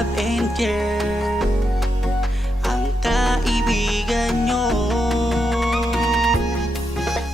love and care. Ang kaibigan nyo.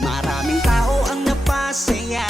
Maraming tao ang napasaya.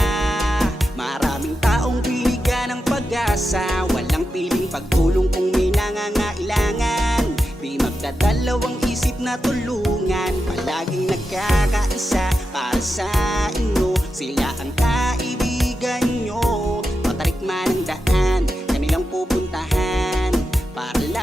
Maraming taong binigyan ng pag-asa. Walang piling pagtulong kung may nangangailangan. Di magdadalawang isip na tulungan. Palaging nagkakaisa para sa inyo. Sila ang kaibigan nyo. Matarik man ang daan, kanilang pupuntahan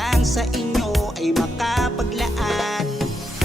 lang sa inyo ay makapaglaan?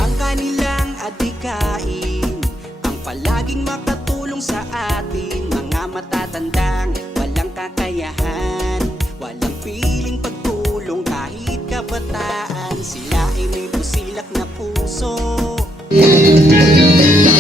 Ang kanilang adikain Ang palaging makatulong sa atin. Mga matatandang walang kakayahan Walang piling pagtulong kahit kabataan. Sila ay may busilak na puso.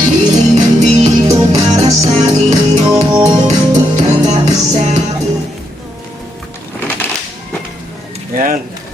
Piling nandito para sa inyo Magkakaisa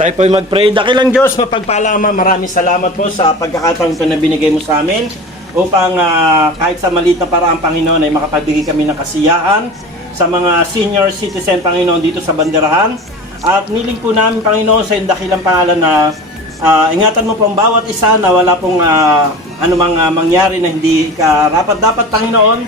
Tayo po'y mag-pray. Dakilang Diyos, mapagpala Ama, maraming salamat po sa pagkakataon na binigay mo sa amin upang ah, kahit sa maliit na paraan, Panginoon, ay makapagbigay kami ng kasiyahan sa mga senior citizen, Panginoon, dito sa Banderahan. At niling po namin, Panginoon, sa dakilang pangalan na ah, ingatan mo po ang bawat isa na wala pong ah, anumang ah, mangyari na hindi karapat dapat, Panginoon.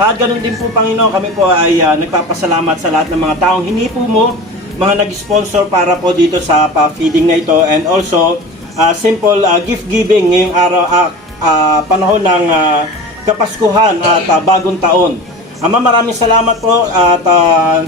At ganun din po, Panginoon, kami po ay ah, nagpapasalamat sa lahat ng mga taong hinipo mo mga nag-sponsor para po dito sa pa-feeding na ito and also uh, simple uh, gift giving ngayong araw uh, uh, panahon ng uh, Kapaskuhan at uh, Bagong Taon. Ama maraming salamat po at uh,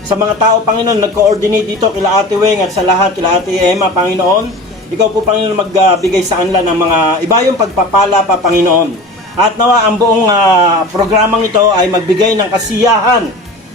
sa mga tao Panginoon nag-coordinate dito kila Ate Weng at sa lahat kila Ate Emma Panginoon. Ikaw po Panginoon magbigay sa kanila ng mga iba yung pagpapala pa Panginoon. At nawa ang buong uh, programang ito ay magbigay ng kasiyahan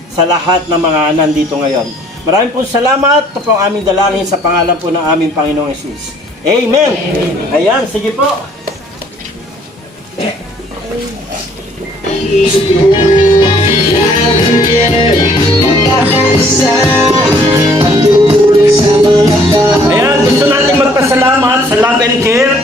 sa lahat ng mga nandito ngayon. Maraming po salamat. Ito po ang aming dalangin sa pangalan po ng aming Panginoong Yesus. Amen. Ayan, sige po. Ayan, gusto natin magpasalamat sa Love and Care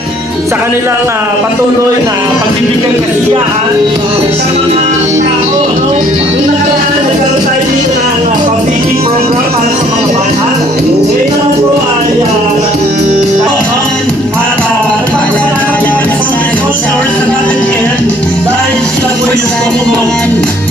sa kanilang ah, patuloy na pagbibigay kasiyahan sa mga sila po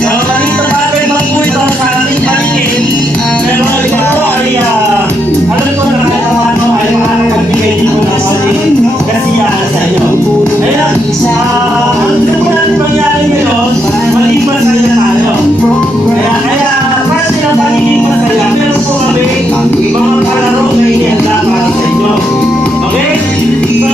yung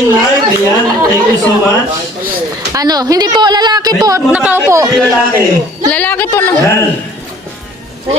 ating live, ayan. Thank you so much. Ano, hindi po, lalaki po, nakaupo. Lalaki. Lalaki po. Na, Ayan.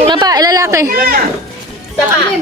Papa, lalaki. Ayan,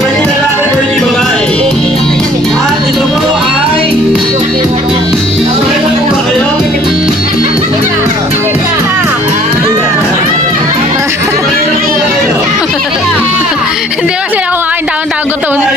pwede lalaki, pwede babae. At ito po ay... Okay na po ba kayo?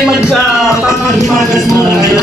Gutom? Ay, magpapaghimagas muna kayo.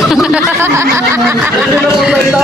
Ano na po ba ito?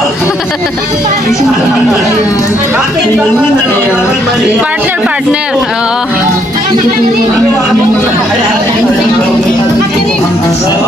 Bakit naman ano? Partner, partner. Oo.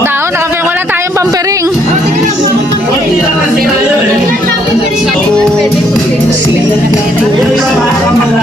Tao, nakapin wala tayong pampering. Hindi lang kasi tayo eh.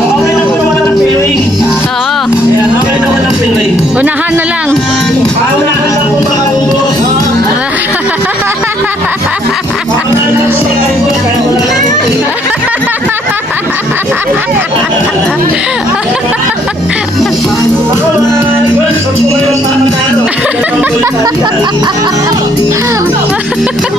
Okay na po naman ang feeling. Oo. Okay ang feeling. Unahan na lang.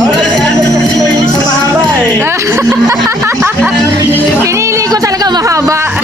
Ahora se hace que se me Pinili ko talaga mahaba.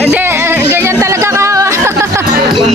Hindi, eh, ganyan talaga ka.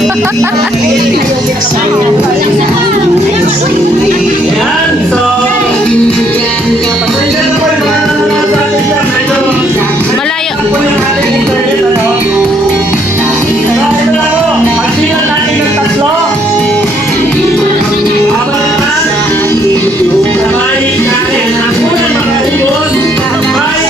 Yan, so.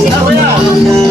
Tama na.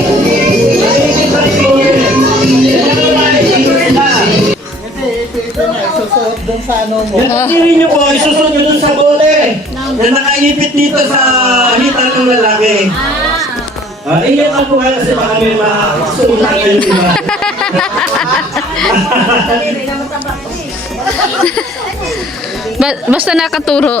Nakaturo.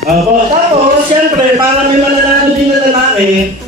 Opo. Tapos, siyempre, para may mananalo din na lalaki,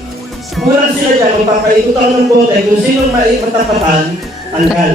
kurang sila dyan, magpapaikot ako ng bote, kung sino maimatapatan, tanggal.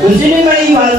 Kung sino yung maiwan,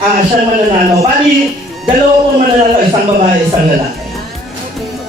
ah, siya mananalo. Bali, dalawa po mananalo, isang babae, isang lalaki.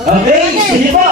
Okay, sige po.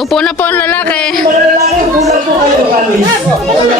Upo na po ang lalaki. Mga lalaki, kulang po kayo, promise.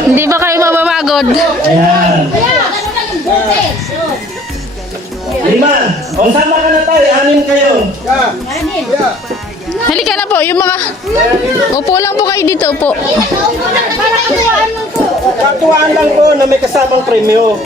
Hindi ba kayo mababagod? Ayan. Lima. O, sama ka na tayo, anim kayo. Halika na po, yung mga... Upo lang po kayo dito, upo. Katuwaan lang po na may kasamang premyo.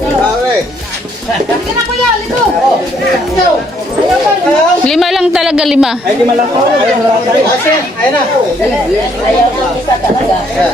Lima lang talaga, lima. Ay, di man lang po. Ayun tayo. Ayun na.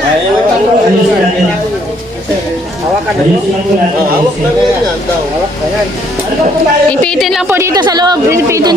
Ayun lang po. Ayusin Ayusin lang po. Hawak na Ano ba po tayo? Ipitin lang po dito sa loob. Ipitin.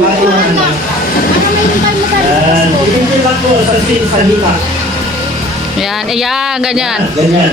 Yan, ayan, ganyan. Ganyan.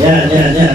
Yan, yan, yan.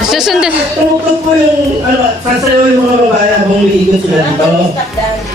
Susundin. Tumutok po yung, ano, sasayaw yung mga babae habang umiikot sila dito.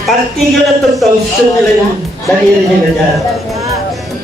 Pag tigil ang tugtog, shoot nila yung daliri niya ganyan.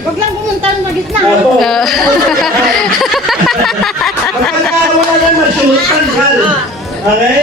Huwag lang pumunta ng gitna. Apo. Uh, Pagkakaroon na lang mag-shoot, tanggal. Okay?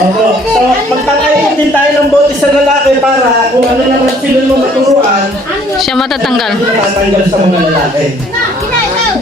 Opo. So, magtatayin din tayo ng bote sa lalaki para kung ano naman sila mo maturuan, siya matatanggal. tatanggal sa mga lalaki.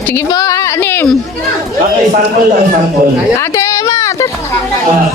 Sige po, ah, anim. Okay, sample lang, sample. Ate Emma. tat- Ah.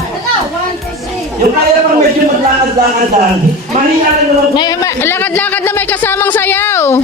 Yung kaya pang medyo maglakad-lakad lang, mahina lang naman May, may lakad-lakad na may kasamang sayaw.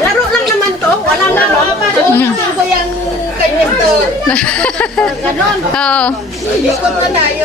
Laro lang naman. Walang laro. Paano ko yung kanyang to? Ganon. Oo. Ikot na tayo.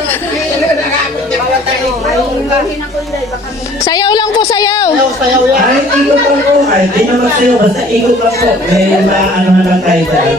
Sayaw lang po, sayaw. Kahit ikot lang po, kahit di naman sa'yo, basta ikot lang po. May maano lang tayo dyan.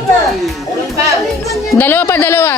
Dalawa pa, dalawa.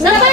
Saan pa?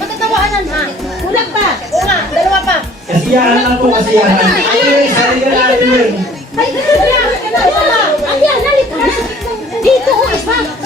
Matatawanan ha? Kulang pa. Nga, dalawa pa. Kasiyahan lang po, kasiyahan. Ayun, sarili ka natin yun. Ay,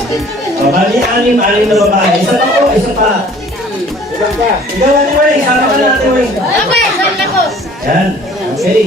O, bali, anim, anim na babae. Isa pa po, isa pa. Isa pa. Ikaw, ano, Weng? Sama ka natin, Weng. Okay, saan ako? Yan. Okay.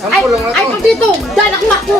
Ay, ay, pag dito. Dan ako ako.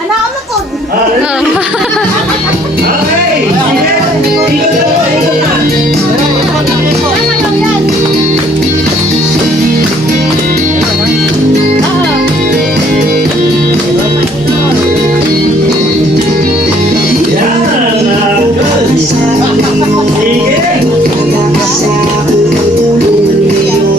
Ano ako po? Ah, ready? Okay. Sige. Ikot na po, ikot na.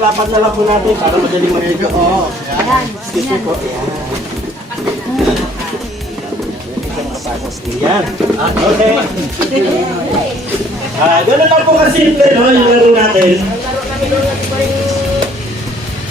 Ilapat na lang po natin para madaling makita. Oo. Excuse me po. Ayan. Okay. Ah, ganun lang po kasimple, no? Yung laro natin.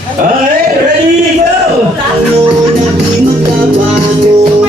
Okay, ready, go! Ano na di magbabago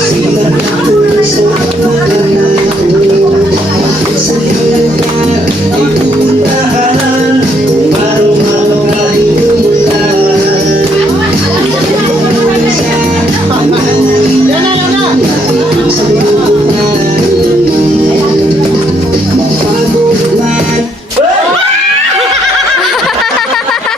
Sila na sa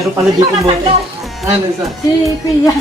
meron pala dito bote. Si Pia.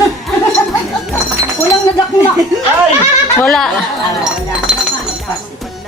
Walang nagakuna. Ay! Wala.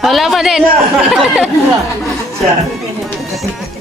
Wala pa din.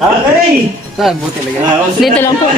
Okay! Saan? Buti lang Dito lang po.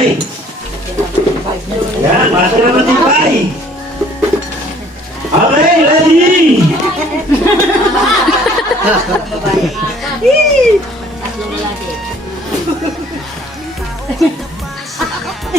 Yan, basta na matibay. Okay, ready!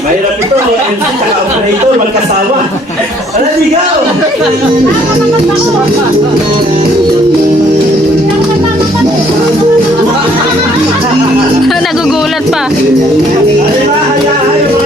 Mahirap ito, MC tsaka operator, magkasawa. Ano, ligaw? Nagugulat pa. Ano ba, hayaan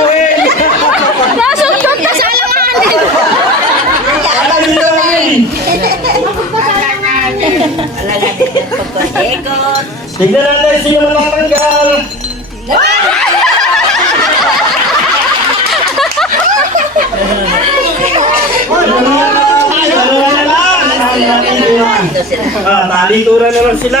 yun. Ah, talikuran na lang sila.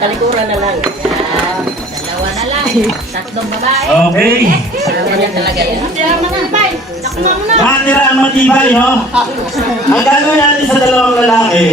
Talikuran na lang. Yan. Dalawa na lang. Tatlong babae. Okay. Ganyan talaga yan. Matira ang matibay, no? Ang gagawin natin sa dalawang lalaki,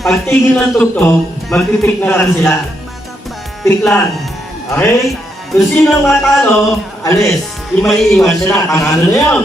pag tigil ng tugtog, magpipik na lang sila. Pick lang. Okay? Kung sino ang matalo, alis. Yung maiiwan sila, panalo na yun.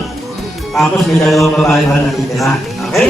Tapos may dalawang babae pa natitira. Okay?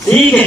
Sige.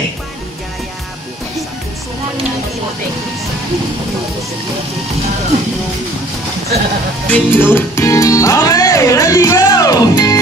Okay, ready go!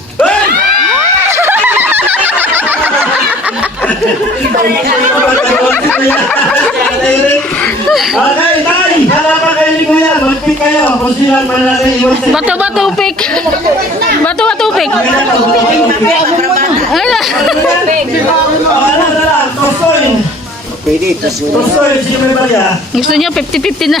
Pwede, tas Tostoy. Sino may barya? Gusto niya 50-50 na.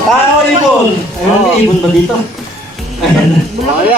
Tao ibon. Ayun, may ibon ba dito? Ayan.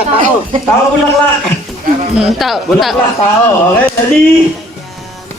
tao. Tao bulaklak. Mm, ta ta Bulaklak, tao. Okay, ready?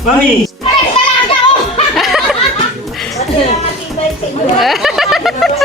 Mami.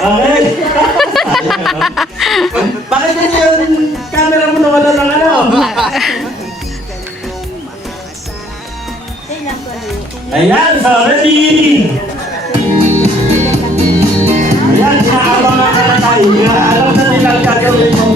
Okay. Bakit hindi yung camera mo nawala ng ano? Ayan, so ready? Ayan, sinaabangan ka na tayo. Alam na nila ang gagawin mo.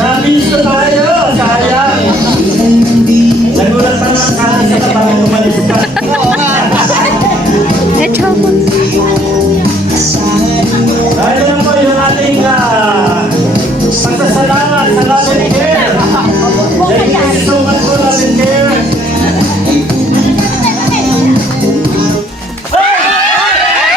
Nabis na tayo, sayang. Nagulat pa lang ka sa tabi umalis ka.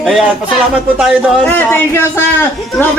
Ayan, pasalamat po tayo doon sa... Thank you sa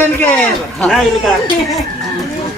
and Care Nay, halika.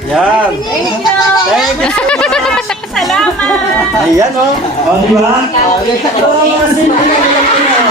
Yan. Thank you so much. Salamat. Ayan, oh. O, di ba? Mga simple lang lang yan.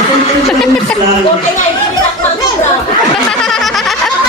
Simple things lang.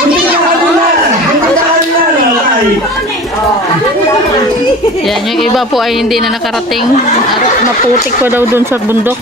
Hindi na kami na. Hindi na kami na. Nay. Yan, yung iba po ay hindi na nakarating at maputik pa daw dun sa bundok.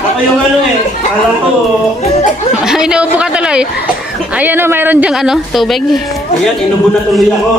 Ako yung ano eh. Alam ko. Ay, inuubo ka tuloy. Ayan o, mayroon diyang ano, tubig. Ayan, inubo na tuloy ako.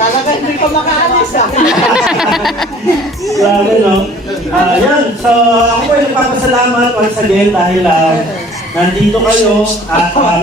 Talaga hindi ko makaalis ah. Grabe, no? Ah, yan. So, ako po ay nagpapasalamat once again dahil ah, nandito kayo at ah,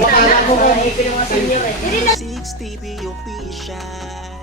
6TV official.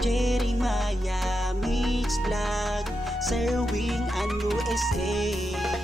Jeremiah Mix Vlog Serving ang USA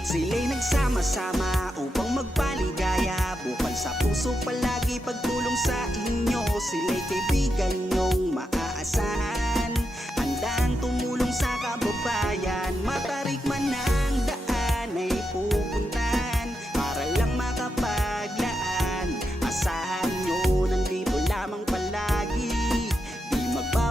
Sila'y nagsama-sama upang magpaligaya. Bukal sa puso palagi pagtulong sa inyo. Sila'y kaibigan nyong maaasahan. Handang tumulong sa kababayan. Matarik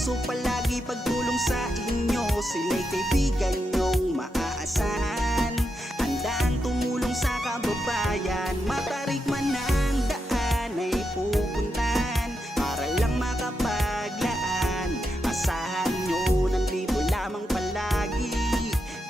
puso palagi pagtulong sa inyo. Sila'y kaibigan nyong maaasahan. Handang tumulong sa kababayan. Matarik man ang daan ay pupuntahan Para lang makapaglaan. Asahan nyo nandito lamang palagi.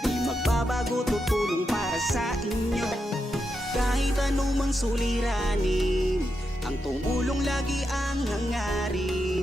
Di magbabago tutulong para sa inyo. Kahit anumang suliranin Ang tumulong lagi ang hangarin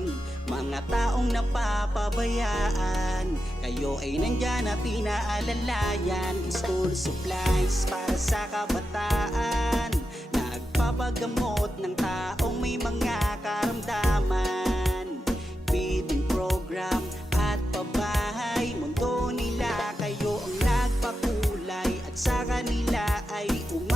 Mga taong napapabayaan. Kayo ay nandyan at inaalalayan. School supplies para sa kabataan. Nagpapagamot ng taong may mga karamdaman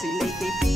inyo Sila'y kaibigan